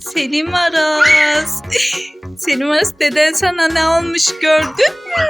Selim Aras. Selim Aras deden sana ne almış gördün mü?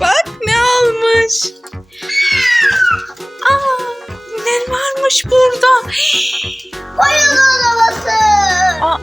Bak ne almış. Aa, ne varmış burada? Oyun arabası.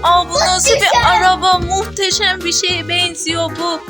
Aa, bu nasıl bir araba? Muhteşem bir şeye benziyor bu.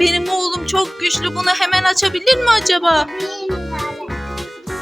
Benim oğlum çok güçlü. Bunu hemen açabilir mi acaba?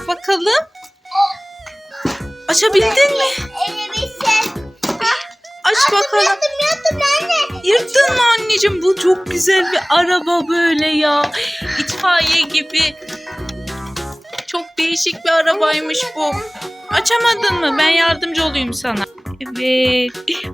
Bakalım. Açabildin mi? Aç bakalım. Yattım yattım anne. Yırttın mı anneciğim? Bu çok güzel bir araba böyle ya. İtfaiye gibi. Çok değişik bir arabaymış bu. Açamadın mı? Ben yardımcı olayım sana. Evet.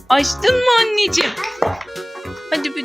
Açtın mı anneciğim? Hadi bir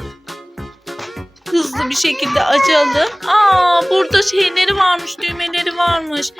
hızlı bir şekilde açalım. Aa burada şeyleri varmış, düğmeleri varmış.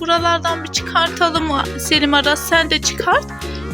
Buralardan bir çıkartalım Selim Aras. Sen de çıkart.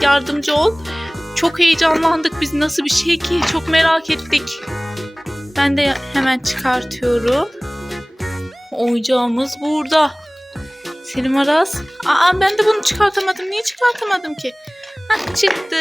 Yardımcı ol. Çok heyecanlandık biz nasıl bir şey ki çok merak ettik. Ben de hemen çıkartıyorum. Oyuncağımız burada. Selim Aras. Aa ben de bunu çıkartamadım. Niye çıkartamadım ki? Hah çıktı.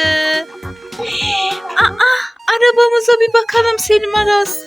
Aa arabamıza bir bakalım Selim Aras.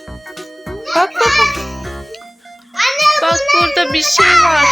Bak bak bak. Burada bir şey var.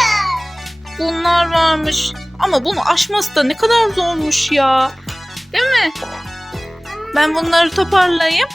Bunlar varmış. Ama bunu aşması da ne kadar zormuş ya. Değil mi? Ben bunları toparlayayım.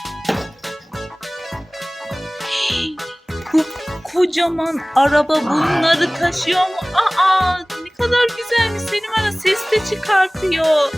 Bu kocaman araba bunları taşıyor mu? Aa ne kadar güzelmiş Selim Ara ses de çıkartıyor.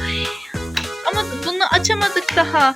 Ama bunu açamadık daha.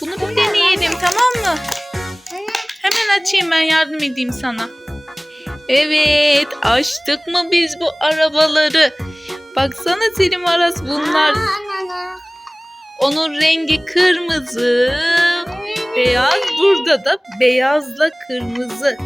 Bunu bir deneyelim tamam mı? Hemen açayım ben yardım edeyim sana. Evet açtık mı biz bu arabaları? Baksana Selim Aras bunlar Anana. Onun rengi kırmızı, beyaz. Burada da beyazla kırmızı.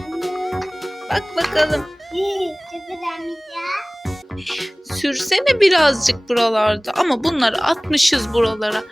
Bak bakalım. Sürsene birazcık buralarda. Ama bunları atmışız buralara.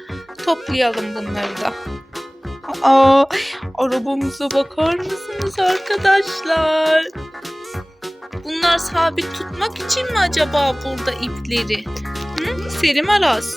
Toplayalım bunları da. Aa, arabamıza bakar mısınız arkadaşlar? Bunlar sabit tutmak için mi acaba burada ipleri? Hı? Selim Aras.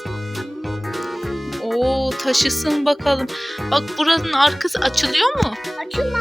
Taşısın bakalım. Bak buranın arkası açılıyor mu? Açılma.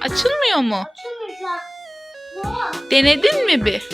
Açılmıyor mu? Açılmayacak. Denedin mi bir?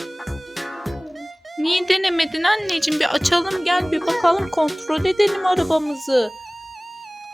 Niye denemedin anneciğim? Bir açalım gel bir bakalım kontrol edelim arabamızı.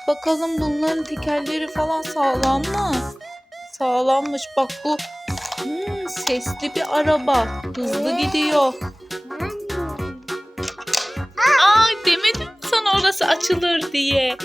Bakalım bunların tekerleri falan sağlam mı? Sağlammış. Bak bu hmm, sesli bir araba. Hızlı gidiyor. Açılır diye.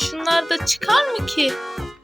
Şunlar da çıkar mı ki?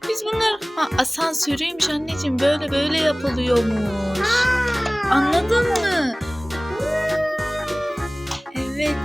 Biz bunlar ha, asansörüymüş anneciğim böyle böyle yapılıyormuş. Anladın mı? Evet.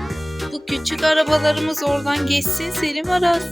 Bu küçük arabalarımız oradan geçsin Selim Aras.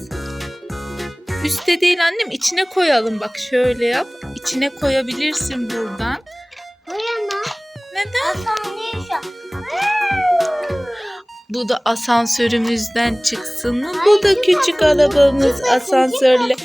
Üste değil annem içine koyalım bak şöyle yap. İçine koyabilirsin buradan. Koyamam. Neden? Asansör. Bu da asansörümüzden çıksın mı? Bu da küçük arabamız asansörle.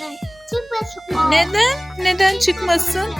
Neden? Neden çıkmasın?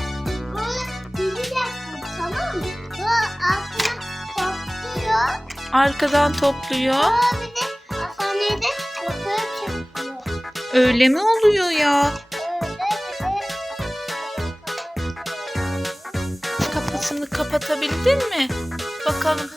Arkadan topluyor. Öyle mi oluyor ya? Kapısını kapatabildin mi? Bakalım.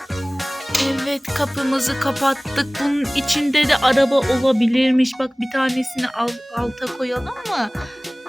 Evet kapımızı kapattık. Bunun içinde de araba olabilirmiş. Bak bir tanesini al- alta koyalım mı?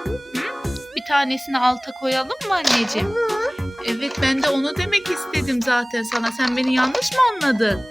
Hı? Bir tanesini alta koyalım mı anneciğim? Evet ben de onu demek istedim zaten sana. Sen beni yanlış mı anladın?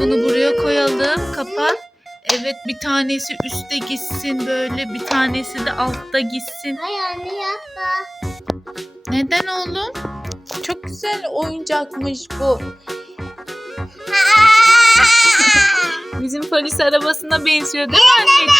Bunu buraya koyalım. Kapat. Evet bir tanesi üstte gitsin böyle. Bir tanesi de altta gitsin. Hayır anne yapma. Neden oğlum? Çok güzel oyuncakmış bu. Bizim polis arabasına benziyor değil mi anneciğim?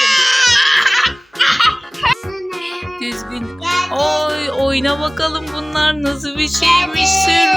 Düzgün. Oy oyna bakalım bunlar nasıl bir şeymiş sür.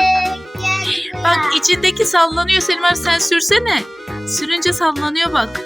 Bak içindeki sallanıyor Selmer sen sürsene. Sürünce sallanıyor bak.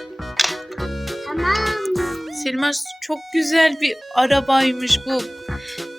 Tamam. Selmer çok güzel bir arabaymış bu.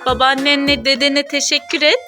Babaannenle dedene teşekkür et.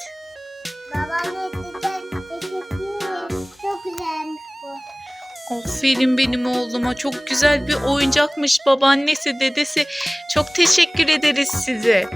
Aferin benim oğluma. Çok güzel bir oyuncakmış babaannesi, dedesi. Çok teşekkür ederiz size.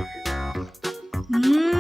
Hmm.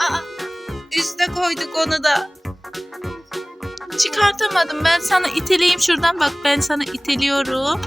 Aa, üste koyduk onu da. Çıkartamadım. Ben sana iteleyeyim şuradan. Bak ben sana iteliyorum.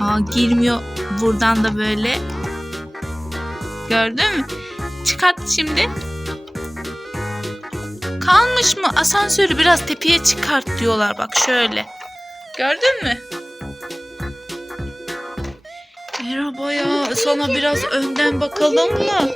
Aa girmiyor buradan da böyle. Gördün mü? Çıkart şimdi. Kalmış mı? Asansörü biraz tepeye çıkart diyorlar bak şöyle. Gördün mü? Merhaba ya. Sana biraz önden bakalım mı?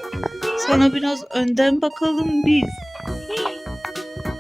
Sana biraz önden bakalım biz.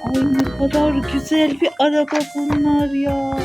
Ay ne kadar güzel bir araba bunlar ya.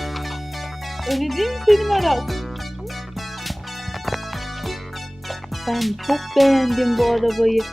Öyle değil mi benim arabam? Ben çok beğendim bu arabayı.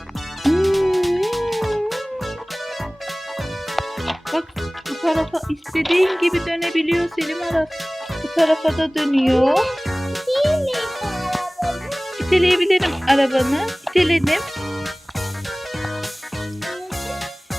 Tarafa istediğin gibi dönebiliyor Selim Aras. Bu tarafa da dönüyor. İteleyebilirim arabanı. İteledim.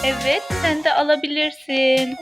Evet sen de alabilirsin.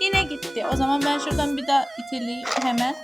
Yine gitti. O zaman ben şuradan bir daha iteleyeyim hemen.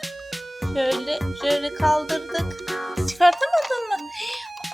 Şöyle şöyle kaldırdık. Çıkartamadın mı?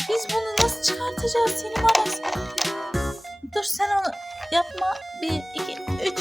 Biz bunu nasıl çıkartacağız Selim Aras? Dur sen onu yapma. Bir, iki, üç.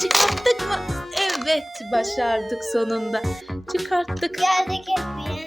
Çıkarttık mı? Evet başardık sonunda. Çıkarttık. Geldik hep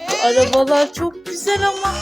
Bu arabalar çok güzel ama.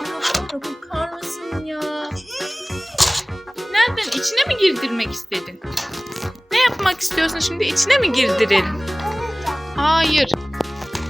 Arabalara bakar mısın ya? Nereden? içine mi girdirmek istedin? Ne yapmak istiyorsun şimdi? İçine mi girdirelim? Hayır.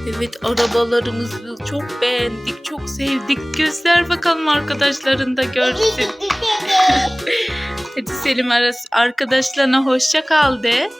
Evet arabalarımızı çok beğendik, çok sevdik. Göster bakalım arkadaşların da görsün. Hadi Selim arkadaşlarına hoşça kal de.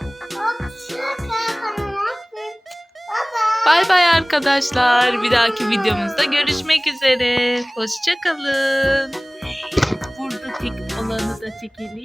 Bay bay arkadaşlar. Bir dahaki videomuzda görüşmek üzere. Hoşça kalın. Burada tek olanı da çekelim.